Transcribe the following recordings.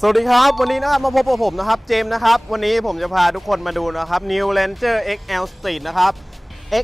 สวัสดีครับ วันนี้นะครับมาพบกับผมนะครับเจมส์นะครับ วันนี้ผมจะพาทุกคนมาดูนะครับ New Ranger XL Street นะครับ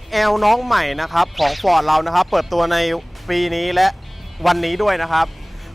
XL น้องใหม่นะครับของ Ford เรานะครับ เปิดตัวในปีนี้และวันนี้ด้วยนะครับ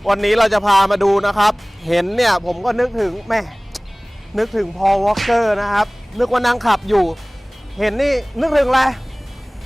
วันนี้เราจะพามาดูนะครับ เห็นเนี่ยผมก็นึกถึงแม่นึกถึงพอวอลเกอร์นะครับ นึกว่านั่งขับอยู่ เห็นนี่นึกถึงอะไร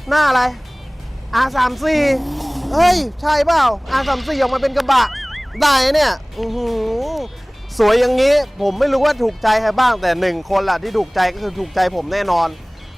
หน้าอะไร R34 เฮ้ย ใช่เปล่า R34 ออกมาเป็นกระบะได้เนี่ย อือหือ สวยอย่างนี้ผมไม่รู้ว่าถูกใจใครบ้างแต่หนึ่งคนละที่ถูกใจก็คือถูกใจผมแน่นอน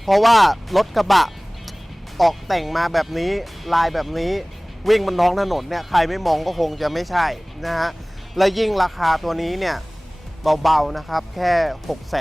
เพราะว่ารถกระบะออกแต่งมาแบบนี้ลายแบบนี้วิ่งบนท้องถนนเนี่ยใครไม่มองก็คงจะไม่ใช่นะฮะและยิ่งราคาตัวนี้เนี่ยเบาๆนะครับแค่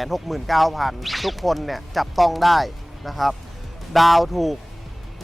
669,000 ทุกคนเนี่ยจับต้องได้นะครับ ดาวถูก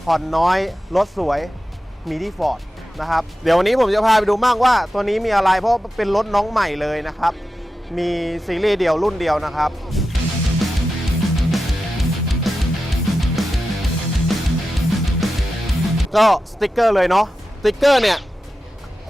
ผ่อนน้อยรถสวยมีที่ฟอร์ด นะครับเดี๋ยววันนี้ผมจะพาไปดูบ้างว่าตัวนี้มีอะไรเพราะเป็นรถน้องใหม่เลยนะครับ มีซีรีส์เดียวรุ่นเดียวนะครับก็สติกเกอร์เลยเนาะสติกเกอร์เนี่ย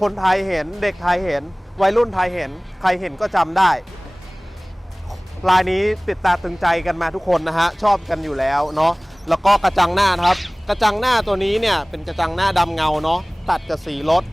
คนไทยเห็นเด็กไทยเห็น วัยรุ่นไทยเห็น ใครเห็นก็จำได้ลายนี้ติดตาตึงใจกันมาทุกคนนะฮะชอบกันอยู่แล้วเนาะแล้วก็กระจังหน้าครับ กระจังหน้าตัวนี้เนี่ยเป็นกระจังหน้าดำเงาเนาะ ตัดกับสีรถ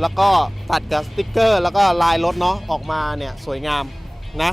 แล้วก็ตัดกับสติกเกอร์ แล้วก็ลายรถเนาะออกมาเนี่ยสวยงามนะ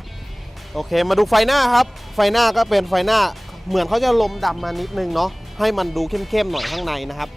โอเคมาดูไฟหน้าครับ ไฟหน้าก็เป็นไฟหน้าเหมือนเขาจะลมดำมานิดนึงเนาะให้มันดูเข้มๆหน่อยข้างในนะครับ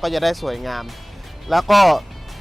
ก็จะได้สวยงาม แล้วก็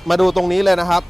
มาดูตรงนี้เลยนะครับ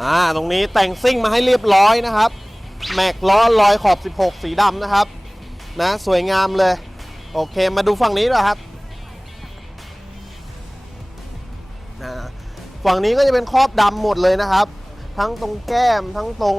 อ่าตรงนี้แต่งซิ่งมาให้เรียบร้อยนะครับ แม็กล้อลอยขอบ 16 สีดำนะครับ นะสวยงามเลย โอเคมาดูฝั่งนี้ด้วยครับ อ่าฝั่งนี้ก็จะเป็นครอบดำหมดเลยนะครับ ทั้งตรงแก้มทั้งตรง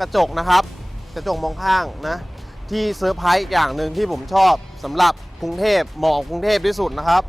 กระจกนะครับ กระจกมองข้างนะ ที่เซอร์ไพรส์อย่างหนึ่งที่ผมชอบสำหรับกรุงเทพเหมาะกับกรุงเทพที่สุดนะครับ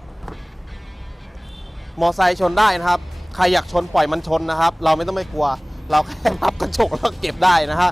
มอไซค์ชนได้นะครับ ใครอยากชนปล่อยมันชนนะครับ เราไม่ต้องไปกลัว เราแค่พับกระจกแล้วเก็บได้นะฮะ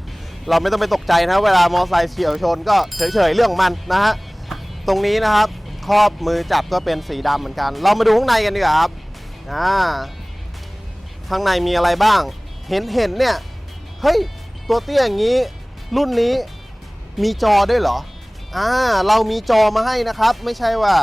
เราไม่ต้องไปตกใจนะเวลามอไซค์เฉียวชนก็เฉยๆเรื่องของมันนะฮะตรงนี้นะครับครอบมือจับก็เป็นสีดำเหมือนกัน เรามาดูข้างในกันดีกว่าครับ อ่าข้างในมีอะไรบ้าง เห็นเห็นเนี่ยเฮ้ยตัวเตี้ยอย่างนี้ รุ่นนี้มีจอด้วยเหรออ่าเรามีจอมาให้นะครับ ไม่ใช่ว่า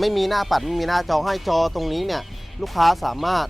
ไม่มีหน้าปัดไม่มีหน้าจอให้จอตรงนี้เนี่ยลูกค้าสามารถ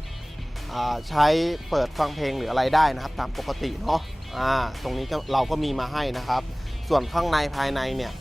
าใช้เปิดฟังเพลงหรืออะไรได้นะครับ ตามปกติเนาะอ่าตรงนี้เราก็มีมาให้นะครับ ส่วนข้างในภายในเนี่ย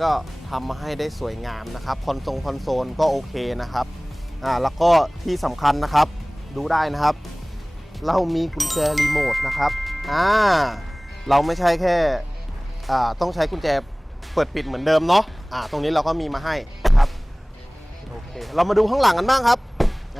ก็ทำมาให้ได้สวยงามนะครับคอนโซลคอนโซลก็โอเคนะครับ อ่าแล้วก็ที่สำคัญนะครับ ดูได้นะครับ เรามีกุญแจรีโมทนะครับอ่าเราไม่ใช่แค่อ่าต้องใช้กุญแจเปิดปิดเหมือนเดิมเนาะอ่าตรงนี้เราก็มีมาให้นะครับโอเคเรามาดูข้างหลังกันบ้างครับ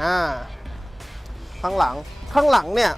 อ่าข้างหลังข้างหลังเนี่ย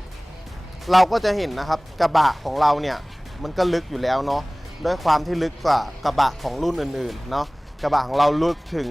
เราก็จะเห็นนะครับกระบะของเราเนี่ยมันก็ลึกอยู่แล้วเนาะด้วยความที่ลึกกว่ากระบะของรุ่นอื่นๆเนาะกระบะของเราลึกถึง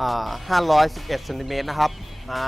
511เซนติเมตรนะครับอ่า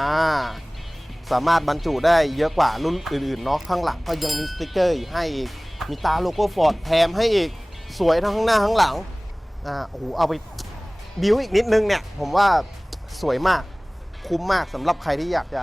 สามารถบรรจุได้เยอะกว่ารุ่นอื่นๆเนาะข้างหลังก็ยังมีสติกเกอร์ให้อีก มีตาโลโก้ฟอร์ดแถมให้อีกสวยทั้งข้างหน้าข้างหลังอ่าโอ้โหเอาไปบิวอีกนิดนึงเนี่ย ผมว่าสวยมากคุ้มมากสำหรับใครที่อยากจะ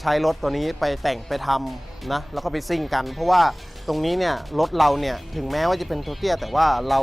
ใช้รถตัวนี้ไปแต่งไปทำนะแล้วก็ไปซิ่งกัน เพราะว่าตรงนี้เนี่ยรถเราเนี่ยถึงแม้ว่าจะเป็นตัวเตียแต่ว่าเรา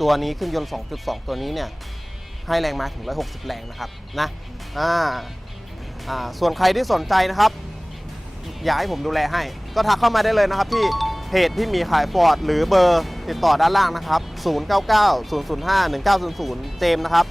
ตัวนี้ขึ้นยนต์ 2.2 ตัวนี้เนี่ย ให้แรงมาถึง 160 แรงนะครับนะอ่าอ่าส่วนใครที่สนใจนะครับ อยากให้ผมดูแลให้ ก็ทักเข้ามาได้เลยนะครับที่เพจที่มีขายฟอร์ดหรือเบอร์ติดต่อด้านล่างนะครับ 099 005 1900 เจมส์นะครับ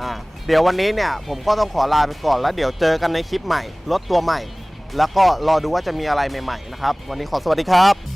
อ่าเดี๋ยววันนี้เนี่ยผมก็ต้องขอลาไปก่อนแล้วเดี๋ยวเจอกันในคลิปใหม่ รถตัวใหม่ แล้วก็รอดูว่าจะมีอะไรใหม่ๆนะครับ วันนี้ขอสวัสดีครับ